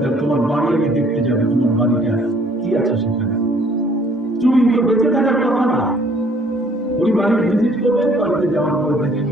যাতে তোমার বাড়ি আমি দেখতে যাবে, তোমার বাড়িটা কি আছে সেখানে? তুমি তো বেঁচে থাকার কথা না। ওই বাড়ি ভিজিট করবে, বাড়িতে যাওয়ার পরে দেখে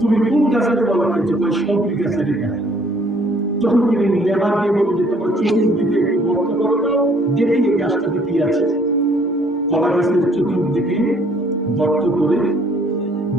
তুমি কোন গাছের বলা হয়েছে ওই সবরি গাছের এখানে। তখন তিনি লেবার দিয়ে বলবেন যে তোমার একটু করো এই গাছটাতে কি আছে। কলা গাছের চতুর্দিকে করে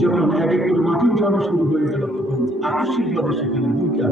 যখন এক এক করে মাটি শুরু হয়ে গেল, তখন আকস্মিক ভাবে সেখানে দুইটা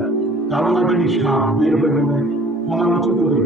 কালো লাগিনি সাপ বের হয়ে গেলে কলা উঁচু করে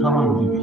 কামড় দিবে।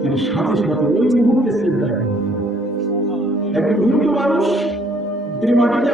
তিনি সাথে সাথে ওই মুহূর্তে মৃত মানুষ তিনি মাটিতে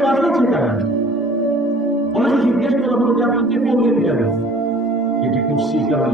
অনেকে জিজ্ঞেস করা আপনি যে বললেন কেন? এটি কারণ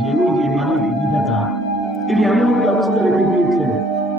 যে বিধাতা, তিনি এমন অবস্থা রেখে দিয়েছেন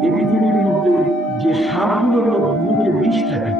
এই পৃথিবীর মধ্যে যে সাপগুলোর মুখে বিষ থাকে।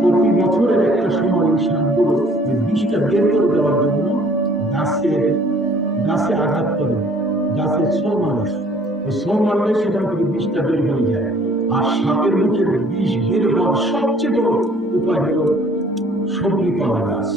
প্রতি বছরের একটা সময় এই সাপগুলো বিষটা বের করে দেওয়ার জন্য গাছের গাছে আঘাত করে, গাছে ছো মারে। ওই ছো মারলে সেখান থেকে বিষটা বের হয়ে যায়। আর সাপের মুখে বিষ বের হওয়ার সবচেয়ে বড় উপায় হলো সবরি কলা গাছ।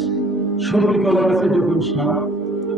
সবরি কলা গাছে যখন সাপ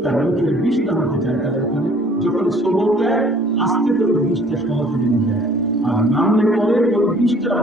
তার মুখের বিষ নামাতে চায় তাদের ওখানে যখন সবল দেয় আস্তে করে বিষটা সহজে নেমে যায়। আর নামলে পরে ওই বিষটা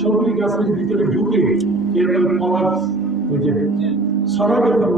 সবরি গাছের ভিতরে ঢুকে ওই যে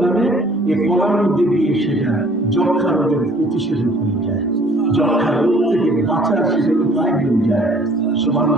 নামে এই কলার মধ্যে দিয়ে সেটা যক্ষা রোগের প্রতিষেধক হয়ে যায়। যক্ষা রোগ থেকে বাঁচার হয়ে যায়। সমান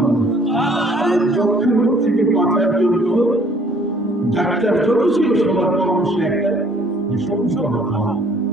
যক্ষা রোগ থেকে বাঁচার জন্য ডাক্তার যত ছিল সবার পরামর্শ একটা যে সবজি খাওয়া।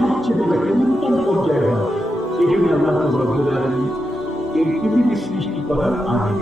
সবচেয়ে একটা উত্তম পর্যায়ে হয় এই জন্য আল্লাহ এই পৃথিবী সৃষ্টি করার আগে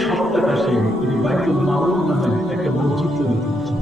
সপ্তাহটা সে তিনি বাইতুল মামুন নামে একটা মসজিদ তৈরি করেছেন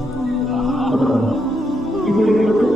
কি বলে গেল তো?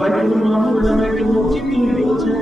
বাইতুল মামুন নামে একটা মসজিদ তৈরি করেছেন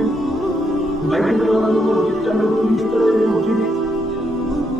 বাইতুল মামুন মসজিদটা হলো ফিরিস্তাদের মসজিদ।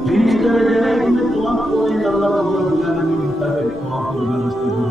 ফিরিস্তারা যারা এখানে তোমার করে আল্লাহ রাব্বুল আলামিন তাদের তোমার করে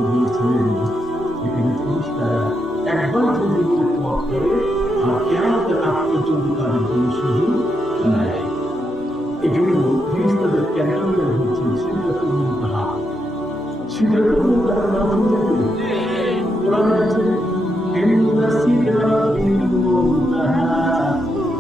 দিয়েছিলেন এখানে ফিরিস্তারা একবার যদি করে তোমার করে আর কেয়ামতের আগ পর্যন্ত তাদের কোনো সুযোগ নাই এই জন্য ফিরিস্তাদের ক্যান্টনমেন্ট হচ্ছে সিদ্ধাতুল মুনতাহা সিদ্ধাতুল মুনতাহার নাম শুনছেন কোরআন আছে ইন্না সিদরাতিল মুনতাহা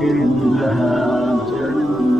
ইন্নাহা জান্নাতুল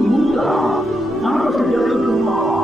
মুনতাহা আমরা সিদরাতুল মাওয়া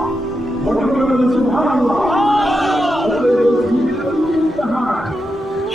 বর্তমানে বলে সুবহানাল্লাহ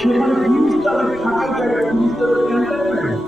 সেখানে ফিরিস্তাদের থাকার জায়গা ফিরিস্তাদের ক্যান্টনমেন্ট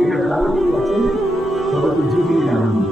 এটা দাবি আছে, সবাইকে জিবিয়ে আনন্দ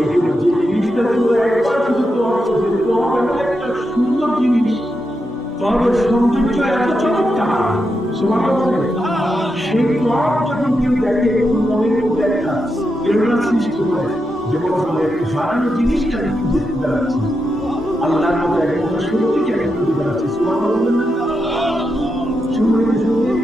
এখানে যে জিনিসটা তোমরা একবার শুধু তোমার করছে একটা সুন্দর জিনিস। তোমাদের সৌন্দর্য এত চমৎকার। সবার সেই তোমার যখন কেউ দেখে এবং মনের মধ্যে একটা প্রেরণা সৃষ্টি করে যেমন বলে একটা সারানো জিনিসকে আমি খুঁজে বেড়াচ্ছি আল্লাহর মতো এক কথা সত্যিকে আমি খুঁজে বেড়াচ্ছি সবার বলবেন না শুনবেন শুনবেন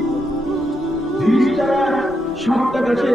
ফিরিস্তারা সপ্তাহ কাছে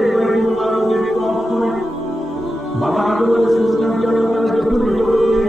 বাবা আদম আলাইহিসসালামকে আল্লাহ যখন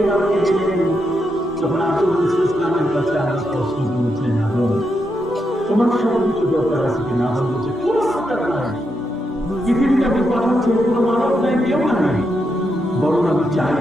পাঠিয়েছিলেন তখন আদম আলাইহিসসালামের কাছে আল্লাহ প্রশ্ন করেছেন আদম তোমার সব কিছু বরং আমি চাই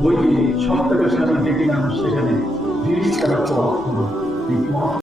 ওই সপ্তাহের সাথে সামনে নাম সেখানে